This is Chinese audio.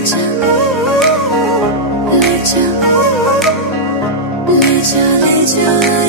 let you go